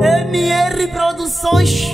MR Produções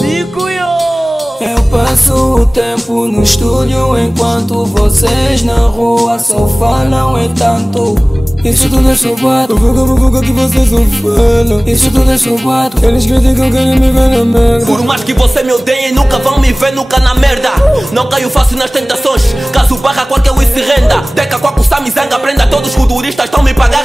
Nico Eu passo o tempo no estúdio enquanto vocês na rua só falam é tanto. Isso tudo é subato, fofoca, fofoca que vocês só falam. Isso tudo é subato, eles criticam, querem me ver na merda. Por mais que você me odeie, nunca vão me ver nunca na merda. Não caio fácil nas tentações, caso barra qualquer um se renda. Deca, quaco, samizanga, prenda, todos os futuristas estão me pagar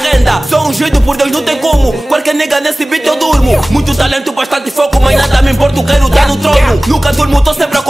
renda. Jeito por Deus, não tem como. Qualquer nega nesse beat eu durmo. Muito talento, bastante foco, mas nada me importa, quero dar no trono. Nunca durmo, tô sempre acordado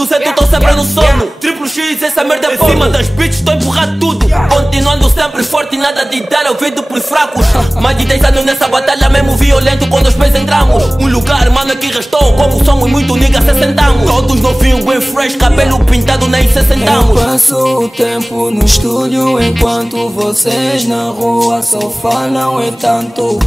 entram, tô sempre no sono. Triplo X, essa merda é Em cima das beats, tô empurrado tudo. Continuando sempre forte, nada de dar ouvido por fracos. Mais de 10 anos nessa batalha, mesmo violento quando os pés entramos. Um lugar, mano, que restou, como somos muito nigga, se sentamos. Todos novinhos, bem fresh, cabelo pintado, nem se Eu sentamos. passo o tempo no estúdio enquanto vocês na rua só falam é tanto.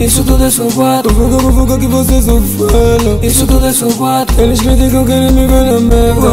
Isso tudo é subato, fofoca, fofoca que vocês falam. Isso tudo é subato, eles criticam, querem me ver na merda.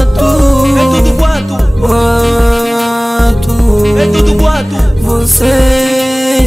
É tudo boato, Boato, é tudo boato. vocês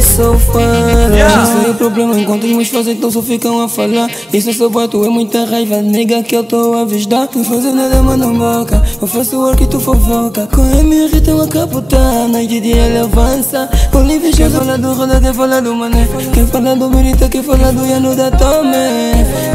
só falam. Yeah. Esse é o problema, enquanto os meus fazem então só ficam a falar. Isso é só boato, é muita raiva, nega que eu tô a avisar. Não fazer nada, mano, boca. Eu faço work e tu fofoca. Com a MR estão a capotar, noite de ele avança. Olivia quer falar do roda, quer falar do mané. Quer falar do Benita, quer falar do Yano da Tome.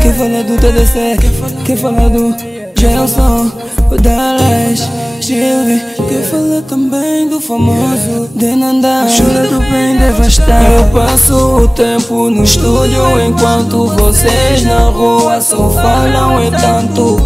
Quer falar do TDC, quer falar do Gelson, o Dallas, Chile. Quer falar também do famoso Denandá. Chora do bem devastar. Eu passo o tempo no estúdio enquanto vocês na rua só falam é tanto.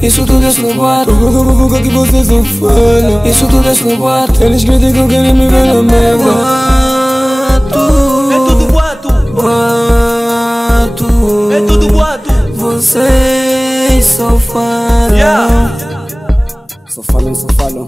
Isso tudo é fofoca, fofoca que vocês só falam. Isso tudo é subato, eles criticam, querem me ver na merda. É tudo boato, Boato, é tudo boato. vocês só falam. Yeah. Só falam, só falam.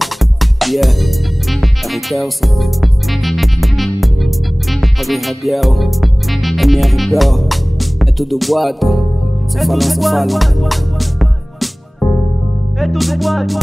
Yeah. R. Kelson. Robin Radiel. MR Bro. É tudo boato. Só falam, só falam. É tudo boato.